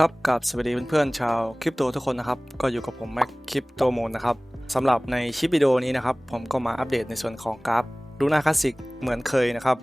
ครับกับสวัสดีเพื่อนๆชาวคริปโตทุกคนนะครับ ก็อยู่กับผมแม็กคริปโตโมนนะครับสำหรับในคลิปวิดีโอนี้นะครับ ผมก็มาอัปเดตในส่วนของกราฟลูน่าคลาสสิกเหมือนเคยนะครับ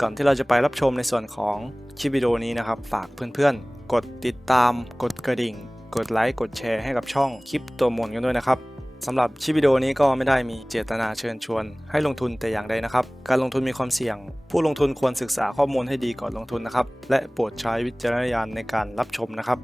ก่อนที่เราจะไปรับชมในส่วนของคลิปวิดีโอนี้นะครับ ฝากเพื่อนๆ กดติดตาม กดกระดิ่ง กดไลค์กดแชร์ให้กับช่องคลิปโตโมนกันด้วยนะครับ สำหรับคลิปวิดีโอนี้ก็ไม่ได้มีเจตนาเชิญชวน ให้ลงทุนแต่อย่างใดนะครับ การลงทุนมีความเสี่ยง ผู้ลงทุนควรศึกษาข้อมูลให้ดีก่อนลงทุนนะครับ และโปรดใช้วิจารณญาณในการรับชมนะครับ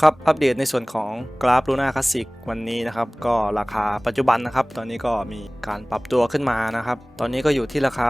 ครับอัปเดตในส่วนของกราฟลูน่าคลาสสิกวันนี้นะครับ ก็ราคาปัจจุบันนะครับ ตอนนี้ก็มีการปรับตัวขึ้นมานะครับ ตอนนี้ก็อยู่ที่ราคา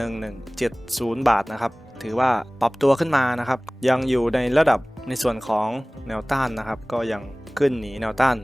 0.01170 บาทนะครับ ถือว่าปรับตัวขึ้นมานะครับ ยังอยู่ในระดับในส่วนของแนวต้านนะครับ ก็ยังขึ้นหนีแนวต้าน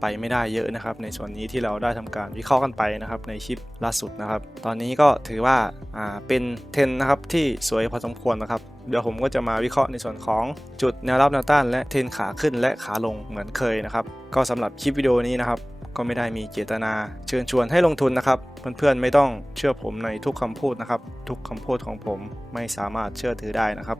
ไปไม่ได้เยอะนะครับ ในส่วนนี้ที่เราได้ทำการวิเคราะห์กันไปนะครับ ในคลิปล่าสุดนะครับ ตอนนี้ก็ถือว่าอ่าเป็นเทรนนะครับที่สวยพอสมควรนะครับเดี๋ยวผมก็จะมาวิเคราะห์ในส่วนของจุดแนวรับแนวต้านและเทรนขาขึ้นและขาลงเหมือนเคยนะครับ ก็สำหรับคลิปวิดีโอนี้นะครับก็ไม่ได้มีเจตนาเชิญชวนให้ลงทุนนะครับเพื่อนๆไม่ต้องเชื่อผมในทุกคำพูดนะครับ ทุกคำพูดของผมไม่สามารถเชื่อถือได้นะครับ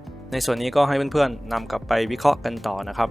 ในส่วนนี้ก็ให้เพื่อนๆนำกลับไปวิเคราะห์กันต่อนะครับ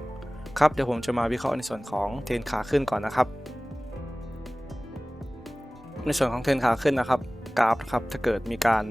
ครับเดี๋ยวผมจะมาวิเคราะห์ในส่วนของเทรนขาขึ้นก่อนนะครับ ในส่วนของเทรนขาขึ้นนะครับ กราฟนะครับถ้าเกิดมีการ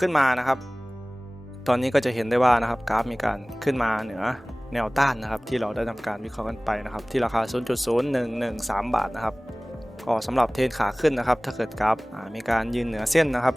ขึ้นมานะครับ ตอนนี้ก็จะเห็นได้ว่านะครับกราฟมีการขึ้นมาเหนือแนวต้านนะครับที่เราได้ทำการวิเคราะห์กันไปนะครับ ที่ราคา 0.0113 บาทนะครับก็สำหรับเทรนขาขึ้นนะครับ ถ้าเกิดกราฟมีการยืนเหนือเส้นนะครับ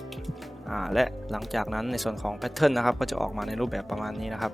และหลังจากนั้นในส่วนของแพทเทิร์นนะครับก็จะออกมาในรูปแบบประมาณนี้นะครับ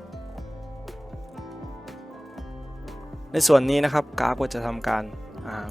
ในส่วนนี้นะครับกราฟก็จะทำการ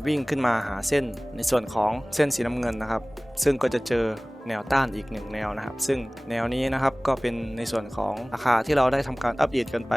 วิ่งขึ้นมาหาเส้นในส่วนของเส้นสีน้ำเงินนะครับ ซึ่งก็จะเจอแนวต้านอีกหนึ่งแนวนะครับ ซึ่งแนวนี้นะครับก็เป็นในส่วนของราคาที่เราได้ทำการอัปเดตกันไป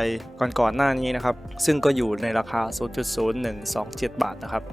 ก่อนๆหน้านี้นะครับ ซึ่งก็อยู่ในราคา 0.0127 บาทนะครับ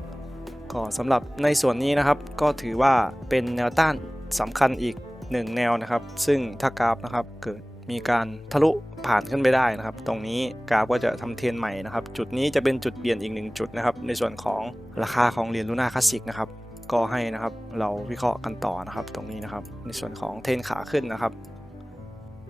ก็สำหรับในส่วนนี้นะครับก็ถือว่าเป็นแนวต้านสำคัญอีกหนึ่งแนวนะครับ ซึ่งถ้ากราฟนะครับเกิด มีการทะลุผ่านขึ้นไปได้นะครับ ตรงนี้กราฟก็จะทำเทรนใหม่นะครับ จุดนี้จะเป็นจุดเปลี่ยนอีกหนึ่งจุดนะครับ ในส่วนของราคาของเหรียญลูน่าคลาสสิกนะครับก็ให้นะครับเราวิเคราะห์กันต่อนะครับ ตรงนี้นะครับ ในส่วนของเทรนขาขึ้นนะครับ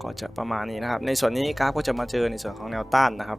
ก็จะประมาณนี้นะครับ ในส่วนนี้กราฟก็จะมาเจอในส่วนของแนวต้านนะครับ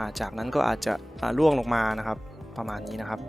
าจากนั้นก็อาจจะร่วงลงมานะครับ ประมาณนี้นะครับ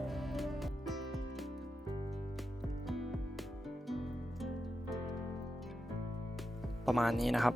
ประมาณนี้นะครับ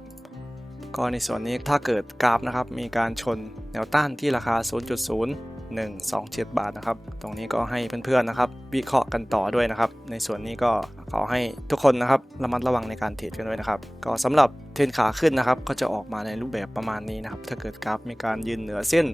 ก็ในส่วนนี้ถ้าเกิดกราฟนะครับมีการชนแนวต้านที่ราคา 0.0127 บาทนะครับ ตรงนี้ก็ให้เพื่อนๆนะครับ วิเคราะห์กันต่อด้วยนะครับ ในส่วนนี้ก็ขอให้ทุกคนนะครับระมัดระวังในการเทรดกันด้วยนะครับ ก็สำหรับเทรนขาขึ้นนะครับ ก็จะออกมาในรูปแบบประมาณนี้นะครับ ถ้าเกิดกราฟมีการยืนเหนือเส้น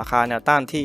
ราคาแนวต้านที่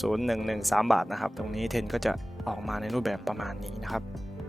0.0113 บาทนะครับ ตรงนี้เทรนก็จะออกมาในรูปแบบประมาณนี้นะครับ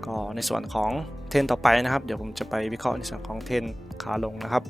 ก็ในส่วนของเทรนต่อไปนะครับ เดี๋ยวผมจะไปวิเคราะห์ในส่วนของเทรนขาลงนะครับ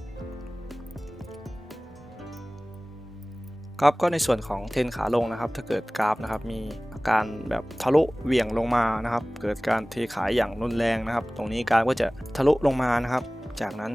ครับก็ในส่วนของเทนขาลงนะครับ ถ้าเกิดกราฟนะครับมีอาการแบบทะลุเหวี่ยงลงมานะครับ เกิดการเทขายอย่างรุนแรงนะครับ ตรงนี้กราฟก็จะทะลุลงมานะครับ จากนั้น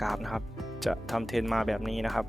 กราฟนะครับจะทำเทนมาแบบนี้นะครับ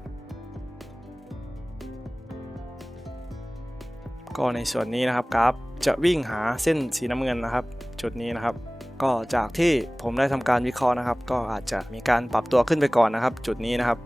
ก็ในส่วนนี้นะครับกราฟจะวิ่งหาเส้นสีน้ำเงินนะครับ จุดนี้นะครับก็จากที่ผมได้ทำการวิเคราะห์นะครับ ก็อาจจะมีการปรับตัวขึ้นไปก่อนนะครับ จุดนี้นะครับ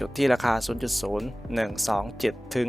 จุดที่ราคา 0.0127 ถึง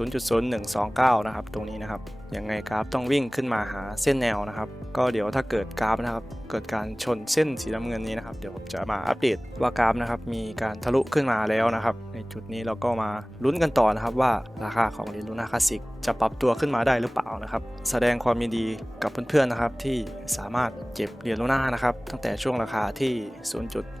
0.0129 นะครับ ตรงนี้นะครับ ยังไงกราฟต้องวิ่งขึ้นมาหาเส้นแนวนะครับ ก็เดี๋ยวถ้าเกิดกราฟนะครับ เกิดการชนเส้นสีน้ำเงินนี้นะครับ เดี๋ยวผมจะมาอัปเดตว่ากราฟนะครับ มีการทะลุขึ้นมาแล้วนะครับ ในจุดนี้เราก็มาลุ้นกันต่อนะครับว่าราคาของเหรียญลูน่าคลาสสิกจะปรับตัวขึ้นมาได้หรือเปล่านะครับ แสดงความยินดีกับเพื่อนๆนะครับที่สามารถเก็บเหรียญลูน่านะครับ ตั้งแต่ช่วงราคาที่ 0.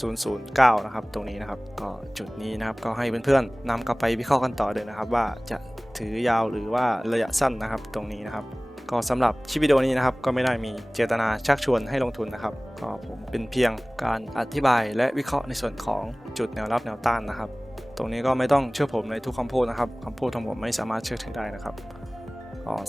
0.009 นะครับ ตรงนี้นะครับ ก็จุดนี้นะครับ ก็ให้เพื่อนๆนำกลับไปวิเคราะห์กันต่อเลยนะครับ ว่าจะถือยาวหรือว่าระยะสั้นนะครับ ตรงนี้นะครับ ก็สำหรับคลิปวิดีโอนี้นะครับ ก็ไม่ได้มีเจตนาชักชวนให้ลงทุนนะครับ ก็ผมเป็นเพียงการอธิบายและวิเคราะห์ในส่วนของจุดแนวรับแนวต้านนะครับ ตรงนี้ก็ไม่ต้องเชื่อผมในทุกคำพูดนะครับคำพูดของผมไม่สามารถเชื่อถือได้นะครับ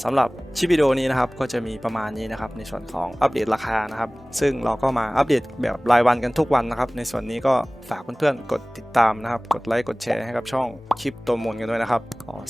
สำหรับคลิปวิดีโอนี้นะครับก็จะมีประมาณนี้นะครับในส่วนของอัปเดตราคานะครับ ซึ่งเราก็มาอัปเดตแบบรายวันกันทุกวันนะครับ ในส่วนนี้ก็ฝากเพื่อนๆกดติดตามนะครับ กดไลค์กดแชร์ให้กับช่องคลิปตัวมนกันด้วยนะครับ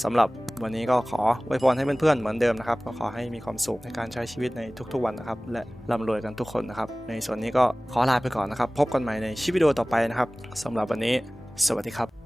สำหรับวันนี้ก็ขอไว้พรให้เพื่อนๆเหมือนเดิมนะครับก็ขอให้มีความสุขในการใช้ชีวิตในทุกๆวันนะครับ และร่ำรวยกันทุกคนนะครับ ในส่วนนี้ก็ขอลาไปก่อนนะครับ พบกันใหม่ในคลิปวิดีโอต่อไปนะครับสำหรับวันนี้ สวัสดีครับ